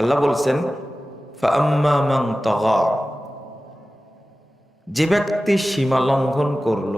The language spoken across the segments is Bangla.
আল্লাহ বলছেন যে ব্যক্তি সীমা লঙ্ঘন করল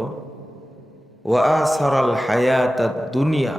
ওয়াসারাল হায়াত দুনিয়া।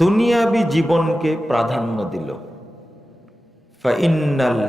দুনিয়াবি জীবনকে প্রাধান্য দিল। ফাইন্নাল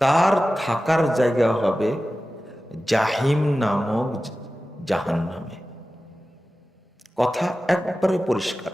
তার থাকার জায়গা হবে জাহিম নামক জাহান নামে কথা একবারে পরিষ্কার।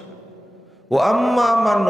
মান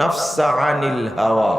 নাফসা আনিল হাওয়া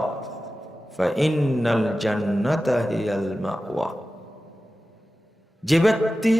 যে ব্যক্তি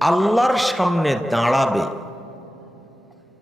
আল্লাহর সামনে দাঁড়াবে,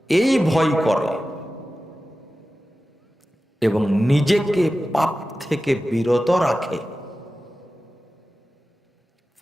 এই ভয় করে এবং নিজেকে পাপ থেকে বিরত রাখে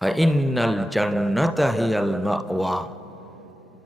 ফাইন্নাল জান্নাতা মাওয়া।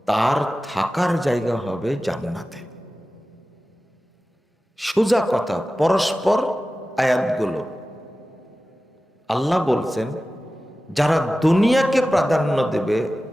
তার থাকার জায়গা হবে জান্নাতে। সোজা কথা, পরস্পর আয়াতগুলো আল্লাহ বলছেন, যারা দুনিয়াকে প্রাধান্য দেবে,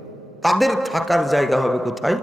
তাদের থাকার জায়গা হবে কোথায়?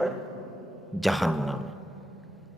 জাহান্নামে।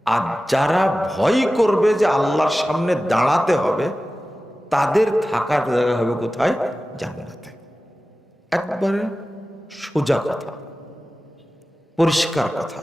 আর যারা ভয় করবে যে আল্লাহর সামনে দাঁড়াতে হবে, তাদের থাকার জায়গা হবে কোথায়? জান্নাতে। একবারে সোজা কথা। পরিষ্কার কথা।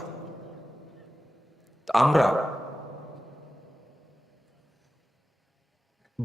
আমরা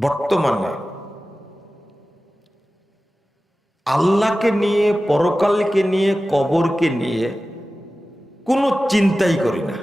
বর্তমানে আল্লাহকে নিয়ে, পরকালকে নিয়ে, কবরকে নিয়ে কোনো চিন্তাই করি না।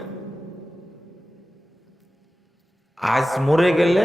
আজ মরে গেলে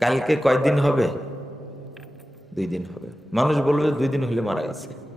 কালকে কয়দিন হবে? দুই দিন হবে। মানুষ বলবে দুই দিন হলে মারা গেছে।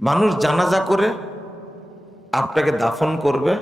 মানুষ জানাজা করে, আপনাকে দাফন করবে,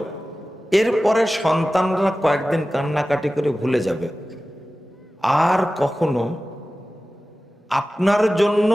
এরপরে সন্তানরা কয়েকদিন কান্নাকাটি করে ভুলে যাবে। আর কখনো আপনার জন্য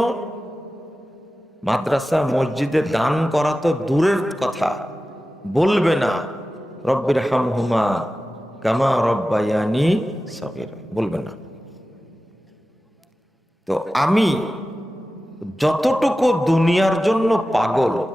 মাদ্রাসা, মসজিদে দান করা তো দূরের কথা, বলবে না, রব্বির হামহুমা কামা রব্বায়ানি সবের বলবে না। তো আমি যতটুকু দুনিয়ার জন্য পাগল,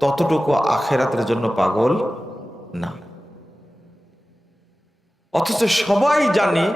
ততটুকু আখেরাতের জন্য পাগল না। অথচ সবাই জানি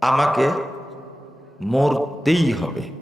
আমাকে মরতেই হবে।